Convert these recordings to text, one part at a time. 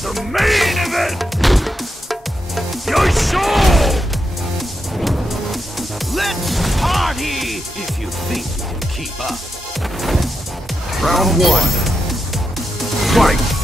The main event! Yoisho! Let's party if you think you can keep up. Round one. Fight!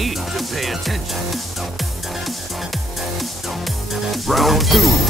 Need to pay attention. Round two.